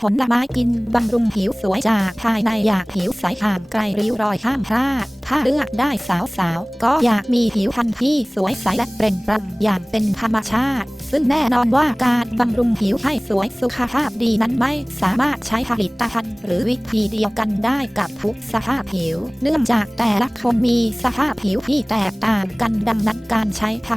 ผลไม้กินบำรุงผิวสวยจากภายในอยากผิวใสห่างไกลริ้วรอยข้ามพลาดถ้าเลือกได้สาวๆ ก็อยากมีผิวพรรณที่สวยใสและเปล่งปลั่งอย่างเป็นธรรมชาติ ซึ่งแน่นอนว่าการบำรุงผิวให้สวยสุขภาพดีนั้นไม่สามารถใช้ผลิตภัณฑ์หรือวิธีเดียวกันได้กับทุกสภาพผิว เนื่องจากแต่ละคนมีสภาพผิวที่แตกต่างกันดังนั้นการใช้ผ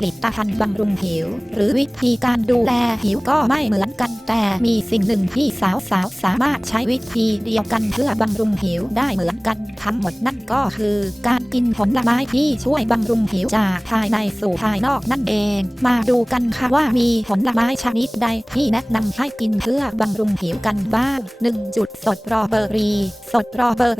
ลิตภัณฑ์บำรุงผิว หรือวิธีการดูแลผิวก็ไม่เหมือนกัน แต่มีสิ่งหนึ่งที่สาวๆสามารถใช้วิธีเดียวกันเพื่อบำรุงผิวได้เหมือนกันทั้งหมดนั่นก็คือ การกินผลไม้ที่ช่วยบำรุงผิวจากภายในสู่ภายนอกนั่นเอง มาดูกันค่ะว่ามีผลไม้ชนิดใดที่แนะนำให้กินเพื่อบำรุงผิวกันบ้าง 1. จุดสดรอเบอร์รี่สดรอเบอร์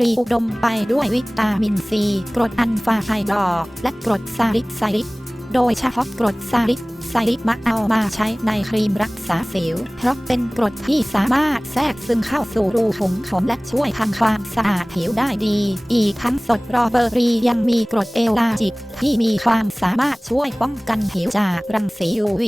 รี่อุดมไปด้วยวิตามินซี กรดอันฟาไฮดรอกและกรดซาลิกไซลิก โดยเฉพาะกรดซาลิกไซลิกมักเอามาใช้ในครีมรักษาสิว เพราะเป็นกรดที่สามารถแทรกซึมเข้าสู่รูขุมขนและช่วยทำความสะอาดผิวได้ดี อีกทั้งสดรอเบอรี่ยังมีกรดเอลาจิกที่มีความสามารถช่วยป้องกันผิวจากรังสี UV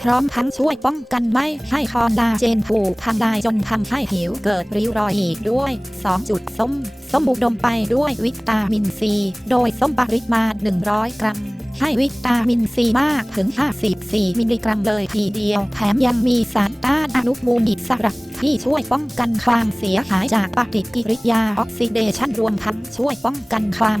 พร้อมทั้งช่วยป้องกันไม่ให้คอลลาเจนผูกทำลายจนทำให้ผิวเกิดริ้วรอยอีกด้วย 2 จุดส้ม ส้มอุดมไปด้วยวิตามินซี โดยส้มปริมาณ 100 กรัม ให้วิตามินซีมากถึง 54 มิลลิกรัมเลยทีเดียว แถมยังมีสารต้านอนุมูลอิสระที่ช่วยป้องกันความเสียหายจากปฏิกิริยาออกซิเดชันรวมทั้งช่วยป้องกันความ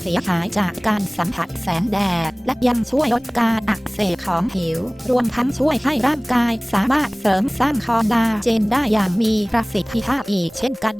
เสียหายจากการสัมผัสแสงแดด และยังช่วยลดการอักเสบของผิว รวมทั้งช่วยให้ร่างกายสามารถเสริมสร้างคอลลาเจนได้อย่างมีประสิทธิภาพอีกเช่นกัน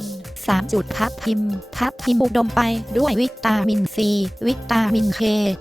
3 จุดพับพิมพ์พับพิมพ์อุดมไปด้วยวิตามินซี วิตามินเค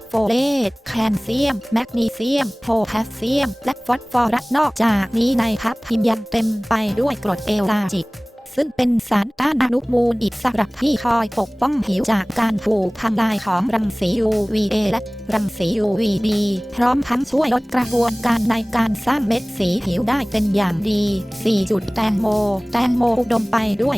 โฟเลตแคลเซียม แมกนีเซียม โพแทสเซียม และฟอสฟอรัสนอกจากนี้ในพับพิมพ์ยังเต็มไปด้วยกรดเอลลาจิก ซึ่งเป็นสารต้านอนุมูลอิสระที่คอยปกป้องผิวจากการถูกทำลายของรังสี UVA และรังสี UVB พร้อมทั้งช่วยลดกระบวนการในการสร้างเม็ดสีผิวได้เป็นอย่างดี 4 จุดแตงโม แตงโมอุดมไปด้วย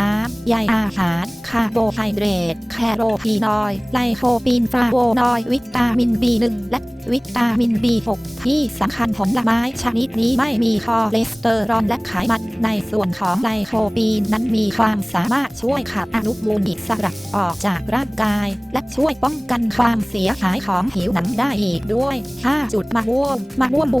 น้ำใยอาหารคาร์โบไฮเดรตแคโรทีนอยด์ไลโคปีนฟลาโวนอยด์วิตามิน B1 และวิตามิน B6 ที่สำคัญผลไม้ชนิดนี้ไม่มีคอเลสเตอรอลและไขมันในส่วนของไลโคปีนนั้นมีความสามารถช่วยขับอนุมูลอิสระออกจากร่างกาย และช่วยป้องกันความเสียหายของผิวหนังได้อีกด้วย5จุดมะม่วงมะม่วงอุ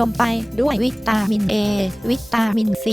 ดมไปด้วยวิตามิน A วิตามิน C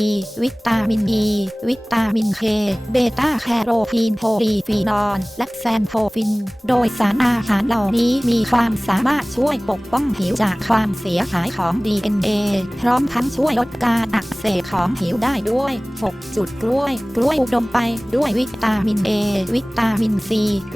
วิตามิน E วิตามิน K เบต้าแคโรทีนโพลีฟีนอลและแซนโทฟิน โดยสารอาหารเหล่านี้มีความสามารถช่วยปกป้องผิวจากความเสียหายของ DNA พร้อมทั้งช่วยลดการอักเสบของผิวได้ด้วย 6 จุดกล้วย กล้วยอุดมไปด้วยวิตามิน A วิตามิน C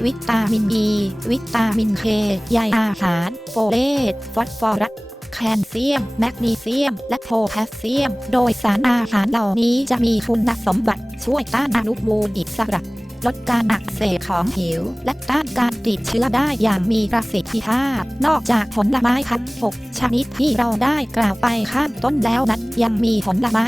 วิตามิน E วิตามิน K ใยอาหาร โฟเลตฟอสฟอรัสแคลเซียม แมกนีเซียม และโพแทสเซียม โดยสารอาหารเหล่านี้จะมีคุณสมบัติช่วยต้านอนุมูลอิสระ ลดการอักเสบของผิว และต้านการติดเชื้อได้อย่างมีประสิทธิภาพ นอกจากผลไม้ทั้ง6ชนิดที่เราได้กล่าวไปข้างต้นแล้วนั้น ยังมีผลไม้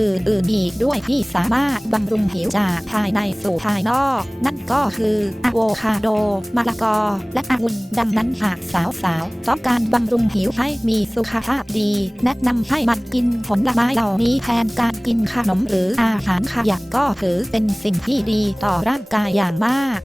อื่นๆอีกด้วยที่สามารถบำรุงผิวจากภายในสู่ภายนอก นั่นก็คืออะโวคาโดมะละกอ และองุ่นดังนั้นหากสาวๆต้องการบำรุงผิวให้มีสุขภาพดี แนะนำให้มันกินผลไม้เหล่านี้แทนการกินขนมหรืออาหารขยักก็ถือเป็นสิ่งที่ดีต่อร่างกายอย่างมาก